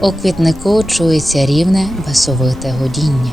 У квітнику чується рівне басовите гудіння.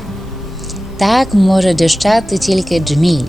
Так може дещати тільки джміль,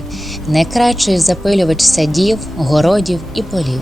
найкращий запилювач садів, городів і полів.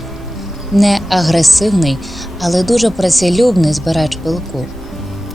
Не агресивний, але дуже працелюбний збирач пилку.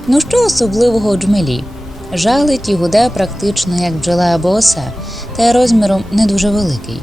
Ну що особливого у джмелі? Жалить і гуде практично як бджола або оса, та розміром не дуже великий.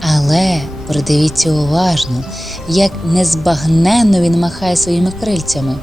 Але придивіться уважно, як незбагненно він махає своїми крильцями,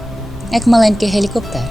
як маленький гелікоптер.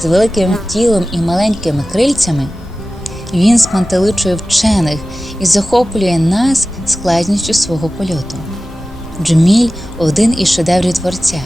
З великим тілом і маленькими крильцями він спантеличує вчених і захоплює нас складністю свого польоту. Джміль один із шедеврів творця,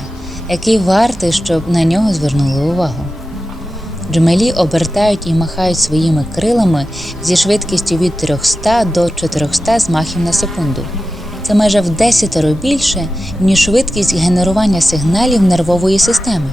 який вартий, щоб на нього звернули увагу. Джмелі обертають і махають своїми крилами зі швидкістю від 300 до 400 змахів на секунду. Це майже в десятеро більше, ніж швидкість генерування сигналів нервової системи.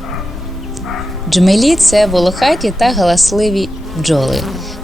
Джмелі це волохаті та галасливі бджоли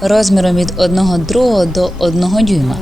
розміром від 1,2 до 1 дюйма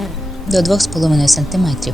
до 2,5 см.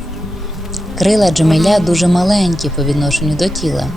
Крила джмеля дуже маленькі по відношенню до тіла.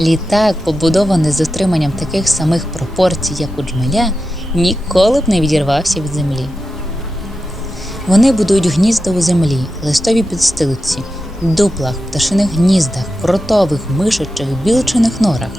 Літак, побудований з дотриманням таких самих пропорцій, як у джмеля, ніколи б не відірвався від землі. Вони будують гнізда у землі, листові підстилці, дуплах, пташиних гніздах, кротових, мишачих, білчиних норах.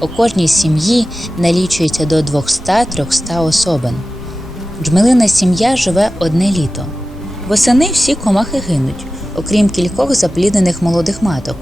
У кожній сім'ї налічується до 200-300 особин. Джмелина сім'я живе одне літо. Восени всі комахи гинуть, окрім кількох запліднених молодих маток,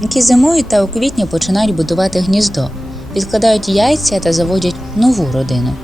які зимують та у квітні починають будувати гніздо, відкладають яйця та заводять нову родину.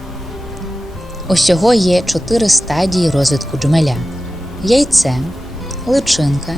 Усього є чотири стадії розвитку джмеля: яйце, личинка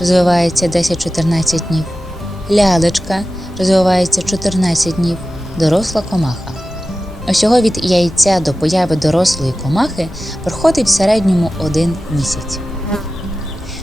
розвивається 10-14 днів, лялечка розвивається 14 днів, доросла комаха. Усього від яйця до появи дорослої комахи проходить в середньому один місяць.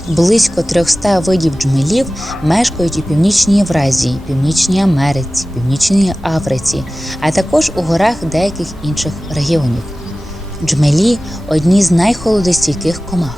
Близько 300 видів джмелів мешкають у Північній Євразії, Північній Америці, Північній Африці, а також у горах деяких інших регіонів. Джмелі одні з найхолодостійких комах.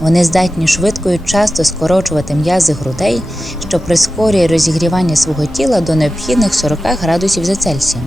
Вони здатні швидко і часто скорочувати м'язи грудей, що прискорює розігрівання свого тіла до необхідних 40 градусів за Цельсієм.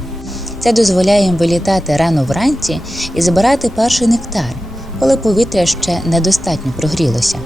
Це дозволяє їм вилітати рано вранці і збирати перший нектар, коли повітря ще недостатньо прогрілося.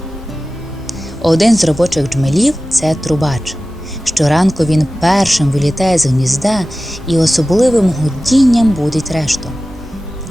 Один з робочих джмелів це трубач. Щоранку він першим вилітає з гнізда і особливим гудінням будить решту.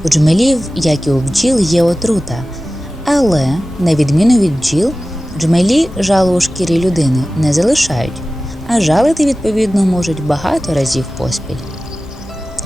У джмелів, як і у бджіл, є отрута, але, на відміну від бджіл, джмелі жалу у шкірі людини не залишають, а жалити, відповідно, можуть багато разів поспіль.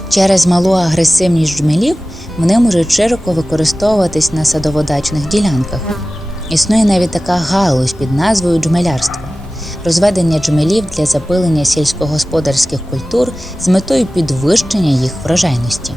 Через малу агресивність джмелів вони можуть широко використовуватись на садоводачних ділянках. Існує навіть така галузь під назвою джмелярство розведення джмелів для запилення сільськогосподарських культур з метою підвищення їх врожайності.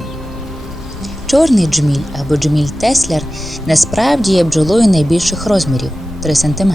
Чорний джміль або джміль Теслер насправді є бджолою найбільших розмірів 3 см.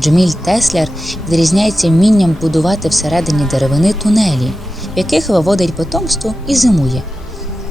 Джміль Теслер відрізняється вмінням будувати всередині деревини тунелі, в яких виводить потомство і зимує.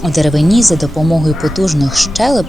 У деревині за допомогою потужних щелеп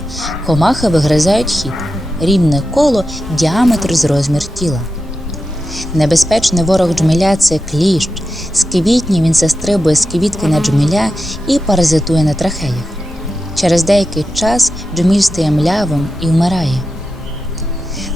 комахи вигризають хід, рівне коло діаметр з розмір тіла. Небезпечний ворог джмеля це кліщ. З квітні він застрибує з квітки на джмеля і паразитує на трахеях. Через деякий час джміль стає млявим і вмирає.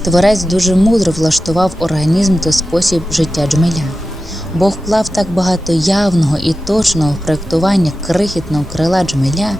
Творець дуже мудро влаштував організм та спосіб життя джмеля. Бог вклав так багато явного і точного проєктування крихітного крила джмеля,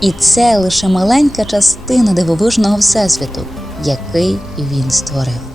і це лише маленька частина дивовижного всесвіту, який він створив.